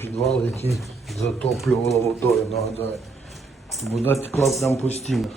підвал, який затоплювало водою, нагадаю. Вода текла прямо по стінах.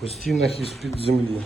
По стінах і з-під землі.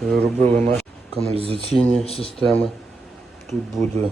Переробили наші каналізаційні системи. Тут буде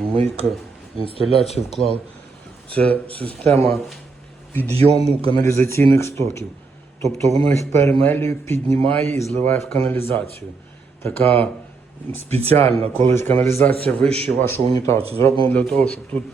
мийка, інсталяцію вклали. Це система підйому каналізаційних стоків. Тобто воно їх перемелює, піднімає і зливає в каналізацію. Така спеціальна, коли каналізація вище вашого унітазу. Це зроблено для того, щоб тут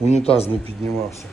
унітаз не піднімався.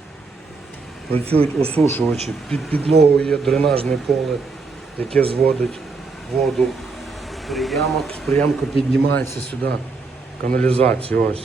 Працюють осушувачі. Під підлогою є дренажне поле, яке зводить воду з приямок. З приямка піднімається сюди каналізація. Ось.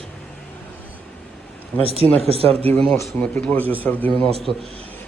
На стінах СР-90, на підлозі СР-90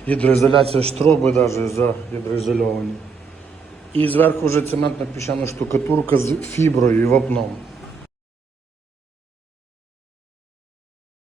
гідроізоляція штроби навіть загідроізольовані. І зверху вже цементна піщана штукатурка з фіброю і вапном.